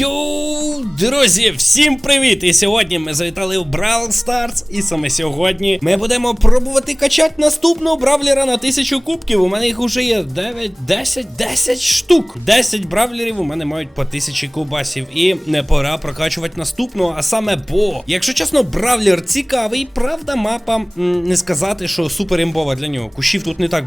Йоу, друзі, всім привіт! І сьогодні ми завітали в Brawl Stars. І саме сьогодні ми будемо пробувати качати наступного бравлера на 1000 кубків. У мене їх уже є 9, 10, 10 штук. 10 бравлерів у мене мають по 1000 кубасів. І не пора прокачувати наступного, а саме бо. Якщо чесно, бравлер цікавий, правда, мапа не сказати, що супер імбова для нього. Кущів тут не так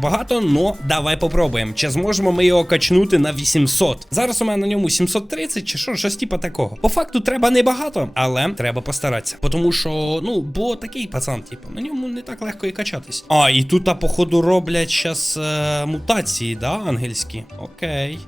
багато, но давай попробуємо. Чи зможемо ми його качнути на 800? Зараз у мене на ньому 730 чи що, щось типа такого. По факту треба небагато, але треба постаратися. Тому що, ну, бо такий пацан, типу, на ньому не так легко і качатись. А, і тут, а, походу, роблять щас е, мутації, да, ангельські? Окей.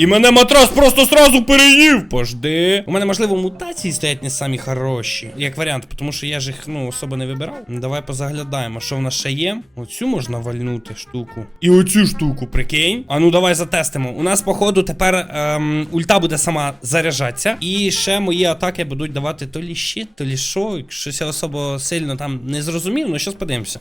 І мене матрас просто сразу переїв. Пожди. У мене, можливо, мутації стоять не самі хороші. Як варіант, тому що я ж їх ну, особо не вибирав. Ну, Давай позаглядаємо, що в нас ще є. Оцю можна вальнути штуку. І оцю штуку, прикинь. А ну давай затестимо. У нас, походу, тепер ем, ульта буде сама заряджатися. І ще мої атаки будуть давати то лі щит, то лі що. Щось я особо сильно там не зрозумів. Ну щас подивимося.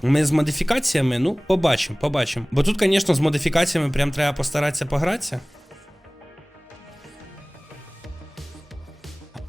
Ми з модифікаціями, ну, побачимо, побачимо. Бо тут, звісно, з модифікаціями прям треба постаратися погратися.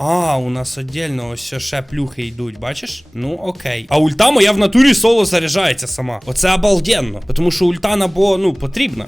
А, у нас отдельно ось ще плюхи йдуть, бачиш? Ну окей. А ульта моя в натурі соло заряджається сама. Оце обалденно. Тому що ульта набо, ну, потрібна.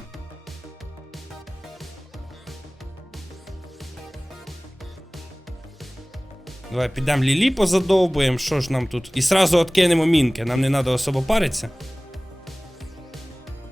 Давай підемо лілі позадовбуємо, що ж нам тут. І сразу откинемо мінки, нам не треба особо паритися.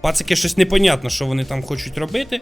Пацики щось непонятно, що вони там хочуть робити.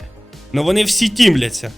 Но вони всі тімляться.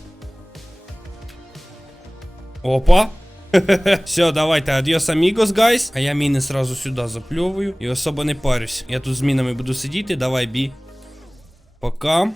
Опа. Все, давайте, адіос амігос, гайс. А я міни сразу сюди запльовую. І особо не парюсь. Я тут з мінами буду сидіти. Давай, бі. Пока.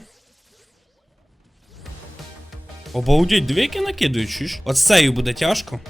Обалдеть, двійки накидують, чуєш? От з буде тяжко.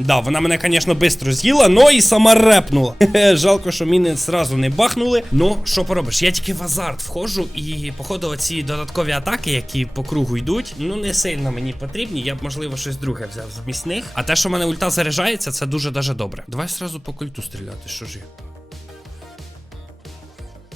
Да, вона мене, звісно, швидко з'їла, но і сама репнула. Жалко, що міни зразу не бахнули. Ну, що поробиш? Я тільки в азарт входжу, і, походу, оці додаткові атаки, які по кругу йдуть, ну не сильно мені потрібні. Я б, можливо, щось друге взяв з місних. А те, що в мене ульта заряджається, це дуже даже добре. Давай сразу по культу стріляти, що ж я.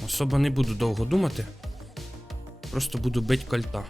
Особо не буду довго думати. Просто буду бить кольта.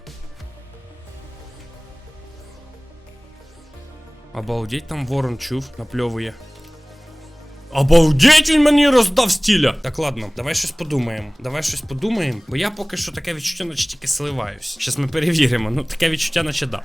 Обалдеть, там ворон чув, напльовує. Обалдеть, він мені роздав стіля. Так, ладно, давай щось подумаємо. Давай щось подумаємо. Бо я поки що таке відчуття, наче тільки сливаюсь. Щас ми перевіримо. Ну, таке відчуття, наче да.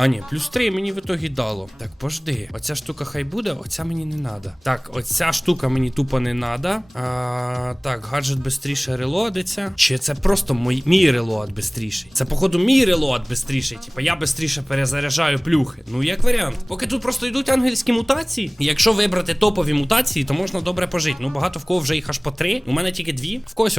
А ні, плюс 3 мені в ітогі дало. Так, пожди. Оця штука хай буде, оця мені не надо. Так, оця штука мені тупо не надо. А, так, гаджет бистріше релодиться. Чи це просто мій, мій релод бистріший? Це, походу, мій релод бистріший. Типа я бистріше перезаряджаю плюхи. Ну, як варіант. Поки тут просто йдуть ангельські мутації. Якщо вибрати топові мутації, то можна добре пожити. Ну, багато в кого вже їх аж по три. У мене тільки дві. В когось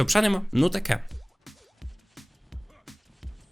взагалі нема. Ну таке.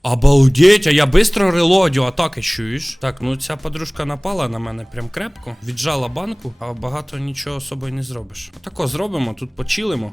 Обалдеть, а я быстро релодю атаки чуєш? Так, ну ця подружка напала на мене прям крепко, віджала банку, а багато нічого особо не зробиш. Отако зробимо, тут почилимо.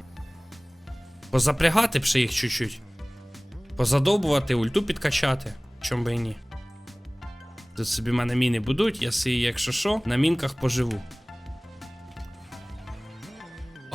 Позапрягати ще їх чуть-чуть. Позадовбувати, ульту підкачати. Чом би і ні. Тут собі в мене міни будуть, я си, якщо що, на мінках поживу.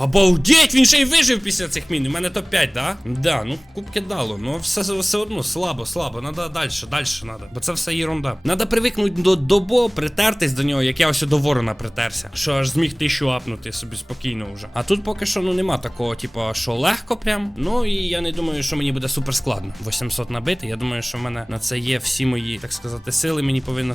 Обалдеть, він ще й вижив після цих мін. У мене топ-5, да? Да, ну кубки дало. Ну все, все одно слабо, слабо. Надо далі, далі надо. Бо це все ерунда. Надо привикнути до добо, притертись до нього, як я ось до ворона притерся. Що аж зміг тисячу апнути собі спокійно вже. А тут поки що ну нема такого, типу, що легко прям. Ну і я не думаю, що мені буде супер складно. 800 набити. Я думаю, що в мене на це є всі мої, так сказати, сили. Мені повинно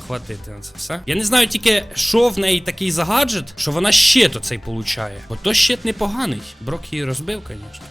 хватити на це все. Я не знаю тільки, що в неї такий за гаджет, що вона щит оцей получає. Бо то щит непоганий. Брок її розбив, звісно.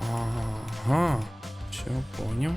Ага. Все, поняв.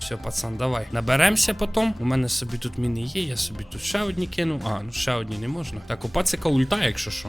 Все, пацан, давай. Наберемося потім. У мене собі тут міни є, я собі тут ще одні кину. А, ну ще одні не можна. Так, у пацика ульта, якщо що.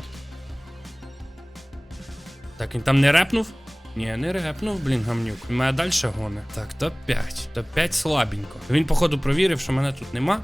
Так, він там не репнув? Ні, не репнув, блін, гамнюк. Мене далі гоне. Так, топ-5. Топ-5 слабенько. Він, походу, провірив, що мене тут нема.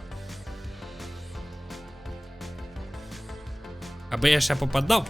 Аби я ще попадав.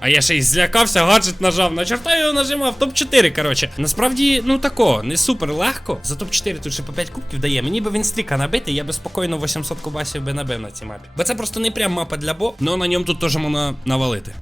А я ще й злякався, гаджет нажав. На чорта його нажимав. Топ-4, коротше. Насправді, ну тако, не супер легко. За топ-4 тут ще по 5 кубків дає. Мені би він стріка набити, я би спокійно 800 кубасів би набив на цій мапі. Бо це просто не прям мапа для бо, але на ньому тут теж можна навалити.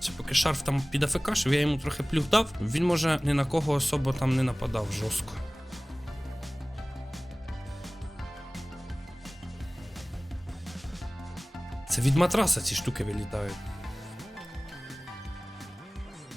Це поки шарф там під АФКшив, я йому трохи плюх дав. Він може ні на кого особо там не нападав жорстко. Це від матраса ці штуки вилітають.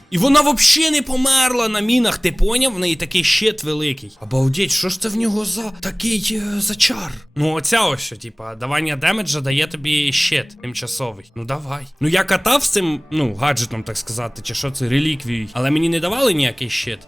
І вона взагалі не померла на мінах, ти поняв? В неї такий щит великий. Обалдеть, що ж це в нього за такий е, за чар? Ну, оця ось, типа, давання демеджа дає тобі щит тимчасовий. Ну давай. Ну я катав з цим, ну, гаджетом, так сказати, чи що це реліквією, але мені не давали ніякий щит.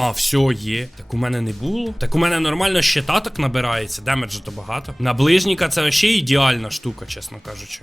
А, все, є. Так у мене не було. Так у мене нормально щита так набирається, демеджа то багато. На ближніка це ще ідеальна штука, чесно кажучи.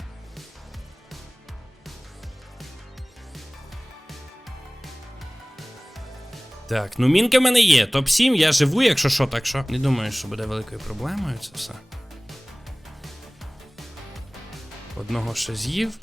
Так, ну мінки в мене є. Топ-7, я живу, якщо що, так що. Не думаю, що буде великою проблемою це все. Одного ще з'їв.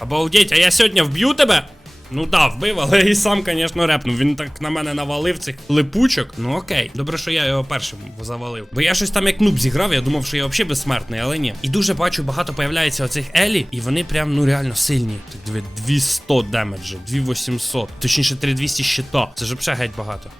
Обалдеть, а я сьогодні вб'ю тебе? Ну да, вбив, але і сам, звісно, репнув. Він так на мене навалив цих липучок. Ну окей. Добре, що я його першим завалив. Бо я щось там як нуб зіграв, я думав, що я взагалі безсмертний, але ні. І дуже бачу, багато появляється оцих Елі, і вони прям ну реально сильні. Так диви, 200 демеджа, 2800, точніше 3200 щита. Це ж взагалі геть багато.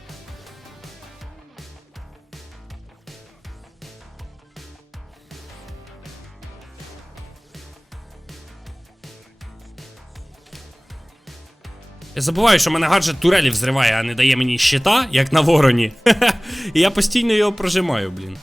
Я забуваю, що мене гаджет турелі взриває, а не дає мені щита, як на вороні. І я постійно його прожимаю, блін.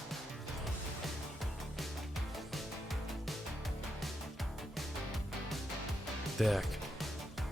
Так.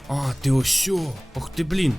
А, ти осьо. Ох ти, блін.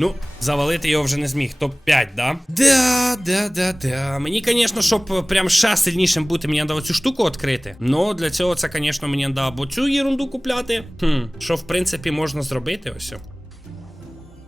Ну, завалити його вже не зміг. Топ-5, да? Да, да, да, да. Мені, звісно, щоб е, прям ще сильнішим бути, мені треба цю штуку відкрити. Ну, для цього це, звісно, мені треба або цю ерунду купляти. Хм, що, в принципі, можна зробити ось.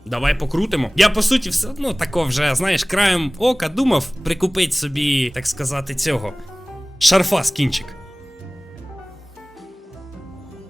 Давай покрутимо. Я по суті все одно тако вже, знаєш, краєм ока думав прикупити собі, так сказати, цього. Шарфа скінчик.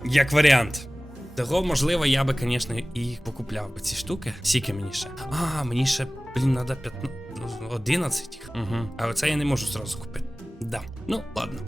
Як варіант. Того, можливо, я би, звісно, і покупляв би ці штуки. Скільки мені ще? А, мені ще, блін, треба 15, 11. Угу. А оце я не можу зразу купити. Да. Ну, ладно.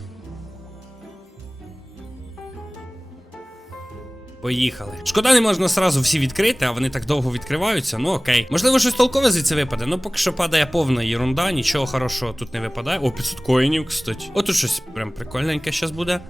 Поїхали. Шкода, не можна сразу всі відкрити, а вони так довго відкриваються. Ну окей. Можливо, щось толкове звідси випаде. Ну поки що падає повна ерунда, нічого хорошого тут не випадає. О, 500 коїнів, кстати. О, тут щось прям прикольненьке зараз буде.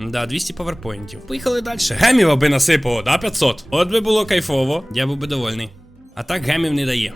Да, 200 паверпоінтів. Поїхали далі. Гемів аби насипало, да, 500? От би було кайфово, я був би довольний. А так гемів не дає.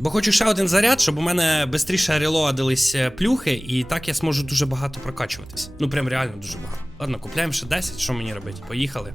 Бо хочу ще один заряд, щоб у мене швидше релоадились е, плюхи, і так я зможу дуже багато прокачуватись. Ну прям реально дуже багато. Ладно, купляємо ще 10, що мені робити? Поїхали.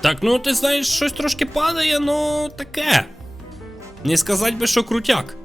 Так, ну ти знаєш, щось трошки падає, ну таке. Не сказать би, що крутяк.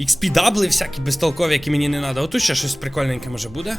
XP-дабли всякі безтолкові, які мені не треба. Отут ще щось прикольненьке може буде.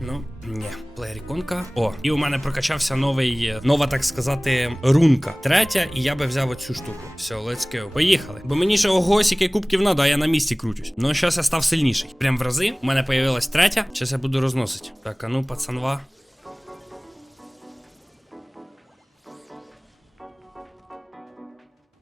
Ну, ні, плеєріконка. О, і у мене прокачався новий, е, нова, так сказати, рунка. Третя, і я би взяв оцю штуку. Все, let's go. Поїхали. Бо мені ще ого, скільки кубків надо, а я на місці крутюсь. Ну, зараз я став сильніший. Прям в рази. У мене появилась третя. Зараз я буду розносити. Так, а ну, пацанва.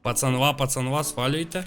Пацанва, пацанва, свалюйте.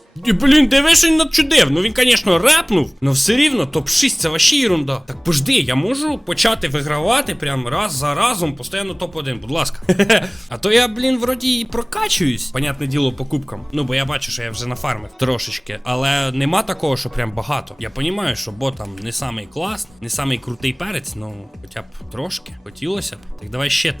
І, блін, диви, що він надчудив. Ну він, звісно, репнув, але все рівно топ-6 це ваші ерунда. Так пожди, я можу почати вигравати прям раз за разом, постійно топ-1, будь ласка. а то я, блін, вроді і прокачуюсь. Понятне діло, по кубкам. Ну, бо я бачу, що я вже нафармив трошечки. Але нема такого, що прям багато. Я розумію, що бо там не самий класний, не самий крутий перець, ну хоча б трошки. Хотілося б. Так давай щит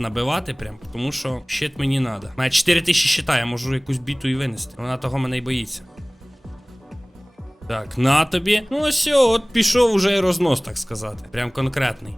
набивати прям, тому що щит мені треба. Має 4000 щита, я можу якусь біту і винести. Вона того мене й боїться. Так, на тобі. Ну ось, от пішов уже і рознос, так сказати. Прям конкретний.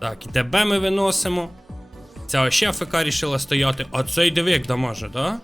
Так, і тебе ми виносимо. Ця ще АФК рішила стояти. А цей диви, як дамаже, да?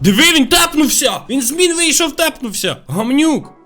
Диви, він тепнувся! Він змін вийшов, тепнувся! Гамнюк!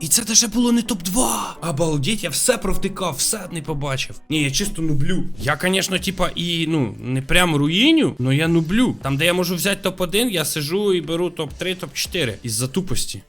І це даже було не топ-2. Обалдеть, я все провтикав, все не побачив. Ні, я чисто нублю. Я, звісно, типа, і ну, не прям руїню, но я нублю. Там, де я можу взяти топ-1, я сижу і беру топ-3, топ-4. Із-за тупості.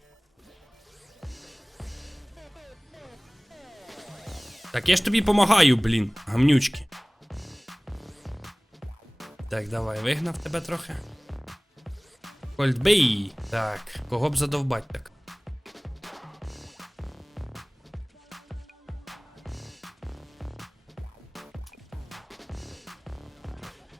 Так, я ж тобі помагаю, блін. Гамнючки. Так, давай, вигнав тебе трохи. Кольдбей. Так, кого б задовбать так?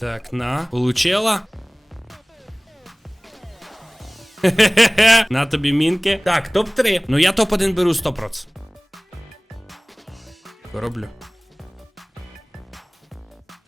Так, на. Получила. Хе-хе-хе. На тобі мінки. Так, топ-3. Ну я топ-1 беру 100%. Роблю.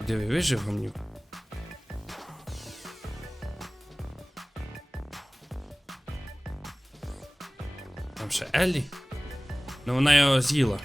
Диви, вижив гамнюк. Там ще Еллі. Ну вона його з'їла.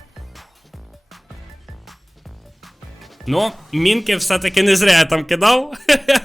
Ну, мінки все-таки не зря я там кидав.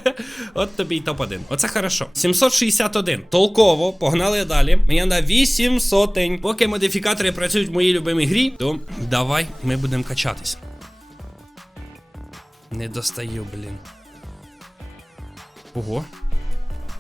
От тобі й топ-1. Оце хорошо. 761. Толково, погнали далі. Мені на 8 сотень. Поки модифікатори працюють в моїй любимій грі, то давай ми будемо качатись. Не достаю, блін. Ого.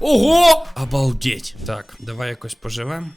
Ого! Обалдеть! Так, давай якось поживем.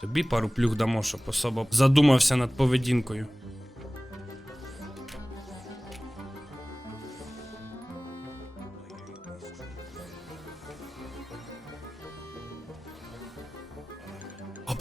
Тобі пару плюх дамо, щоб особо задумався над поведінкою.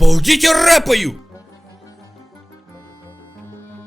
Обалдіть, я репаю!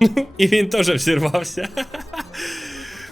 І він теж взірвався.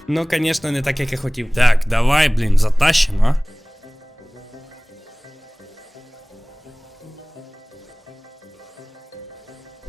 Ну, звісно, не так, як я хотів. Так, давай, блін, затащимо, а.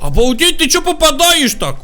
Обалдеть, ти чо попадаєш так?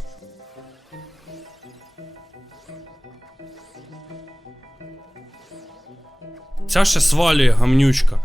Ця ще свалює гамнючка.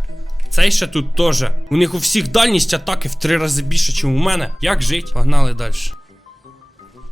Цей ще тут теж. У них у всіх дальність атаки в три рази більше, ніж у мене. Як жить? Погнали далі.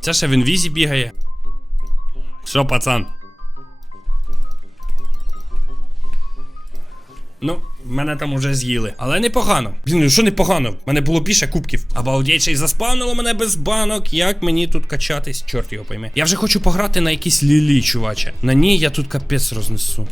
Це ще в інвізі бігає. Що, пацан? Ну, мене там уже з'їли. Але непогано. Блін, ну що непогано? В мене було більше кубків. Обалдеть, ще й заспавнило мене без банок. Як мені тут качатись? Чорт його пойме. Я вже хочу пограти на якійсь лілі, чуваче. На ній я тут капець рознесу.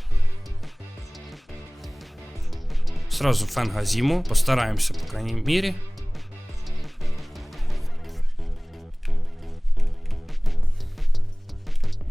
Сразу фенга зиму. Постараемся, по крайней мере.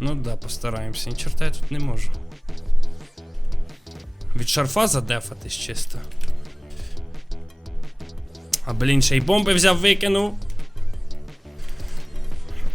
Ну да, постараємося. Ні черта я тут не можу. Від шарфа задефатись чисто. А блін, ще й бомби взяв, викинув.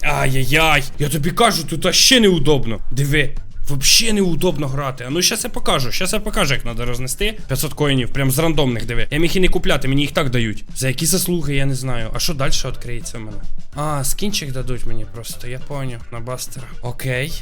Ай-яй-яй! Я тобі кажу, тут ще неудобно. Диви. Вообще неудобно грати. А ну щас я покажу. Щас я покажу, як треба рознести. 500 коїнів, прям з рандомних диви. Я міг і не купляти, мені їх так дають. За які заслуги, я не знаю. А що далі відкриється в мене? А, скінчик дадуть мені просто, я поняв, на бастера. Окей.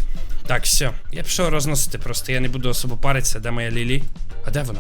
Так, все. Я пішов розносити, просто я не буду особо паритися, де моя Лілі. А де вона?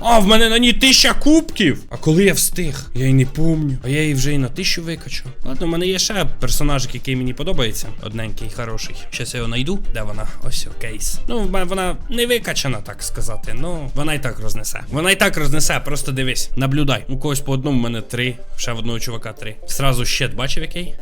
А, в мене на ній тисяча кубків! А коли я встиг? Я й не помню. А я її вже і на тисячу викачав. Ладно, в мене є ще персонажик, який мені подобається. Одненький, хороший. Щас я його знайду. Де вона? Ось о, кейс. Ну, вона не викачана, так сказати. Ну, вона і так рознесе. Вона і так рознесе, просто дивись, наблюдай. У когось по одному, в мене три. Ще в одного чувака три. Сразу щит, бачив який?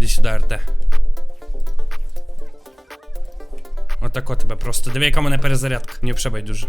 Іди сюди, РТ. Отако тебе просто. Диви, яка мене перезарядка. Мені взагалі байдуже.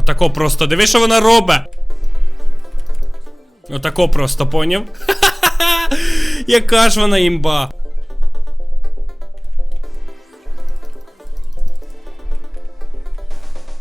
Отако просто. Диви, що вона робить. Отако просто, поняв? Яка ж вона імба.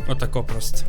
Отако просто.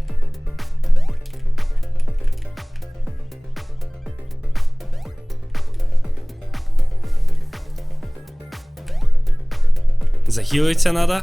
Захилиться надо.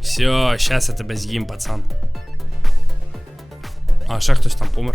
Все, щас я тебе з'їм, пацан. А, ще хтось там помер.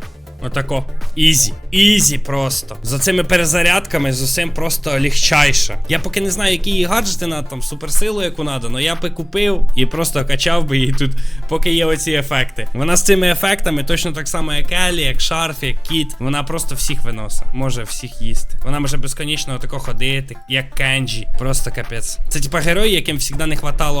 Отако. Ізі. Ізі просто. За цими перезарядками з усім просто легчайше. Я поки не знаю, які її гаджети надо, там суперсилу, яку надо, але я би купив і просто качав би її тут, поки є оці ефекти. Вона з цими ефектами точно так само, як Елі, як Шарф, як Кіт. Вона просто всіх виносить. Може всіх їсти. Вона може безконечно отако ходити, як Кенджі. Просто капець. Це типа герої, яким завжди не хватало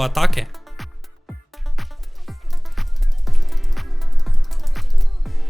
атаки.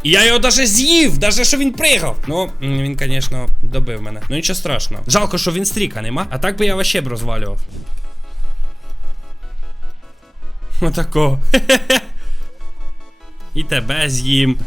І я його даже з'їв, даже що він пригав. Ну, він, звісно, добив мене. Ну нічого страшного. Жалко, що він стріка нема. А так би я вообще б розвалював. Отако. І тебе з'їм.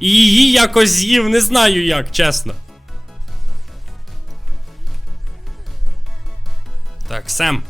І її якось з'їв, не знаю як, чесно. Так, Сем.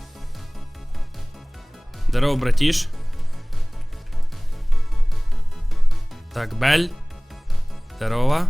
Здорово, братіш. Так, Бель. Здорово.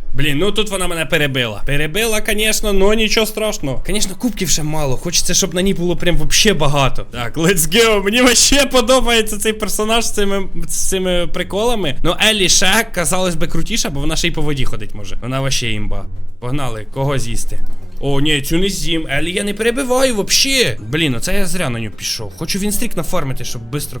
Блін, ну тут вона мене перебила. Перебила, звісно, но нічого страшного. Звісно, кубків ще мало. Хочеться, щоб на ній було прям вообще багато. Так, let's go. Мені вообще подобається цей персонаж з цими, з цими приколами. Ну, Еллі ще, казалось би, крутіша, бо вона ще й по воді ходить може. Вона вообще імба. Погнали, кого з'їсти? О, ні, цю не з'їм. Елі я не перебиваю вообще. Блін, оце я зря на нього пішов. Хочу він стрік нафармити, щоб швидко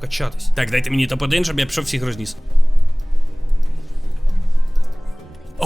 качатись. Так, дайте мені топ-1, щоб я пішов всіх розніс.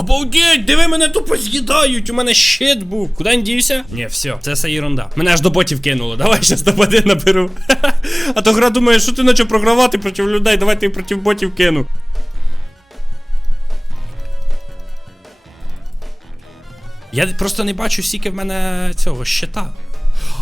Обалдеть, диви мене тупо з'їдають, у мене щит був. Куди він дівся? Ні, все, це все ерунда. Мене аж до ботів кинуло. Давай щас топ-1 наберу. а то гра думає, що ти почав програвати проти людей, давай ти проти ботів кину. Я просто не бачу, скільки в мене цього щита.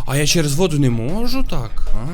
А я через воду не можу так. А,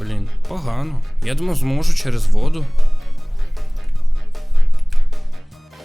блін, погано. Я думав, зможу через воду.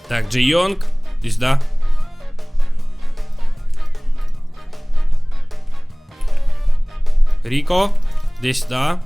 Так, Джей Йонг, іди сюди. Ріко, іди сюди.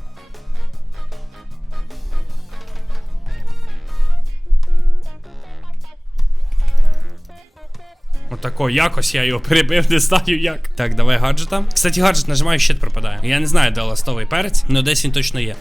Отако, якось я його перебив, не знаю як. Так, давай гаджета. Кстати, гаджет нажимаю, щит пропадає. Я не знаю, де ластовий перець, але десь він точно є.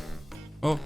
О.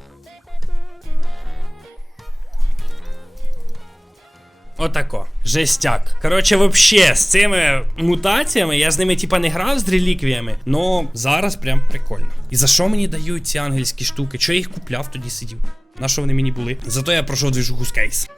Отако. Жестяк. Коротше, вообще, з цими мутаціями я з ними типа не грав з реліквіями, но зараз прям прикольно. І за що мені дають ці ангельські штуки? Чого я їх купляв, тоді сидів? На що вони мені були? Зато я пройшов двіжуху з кейс.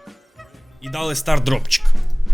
І дали стардропчик.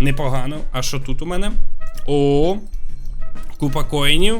Непогано. А що тут у мене? О. Купа коїнів.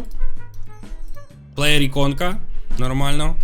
Плеєр іконка. Нормально.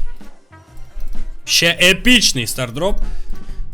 Ще епічний стардроп.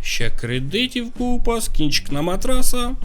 Ще кредитів купа, скінчик на матраса.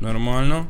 Нормально.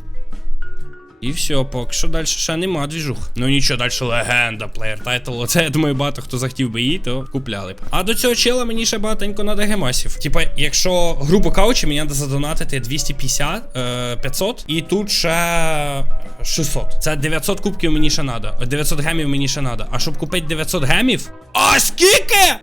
І все, поки що далі ще нема двіжух. Ну нічого, далі легенда, плеєр тайтл. Оце я думаю, багато хто захотів би її, то купляли б. А до цього чела мені ще багатенько надо гемасів. Типа, якщо грубо кажучи, мені треба задонатити 250, е, 500, і тут ще 600. Це 900 кубків мені ще надо. 900 гемів мені ще надо. А щоб купити 900 гемів. А скільки?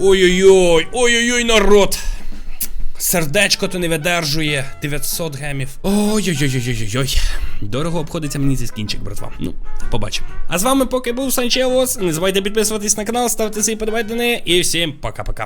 Ой-ой-ой, ой-ой-ой, народ. Сердечко то не видержує. 900 гемів. Ой-ой-ой-ой-ой-ой. Дорого обходиться мені цей скінчик, братва. Ну, побачимо. А з вами поки був Санчевос. Не забувайте підписуватись на канал, ставити свої подобайдени і всім пока-пока.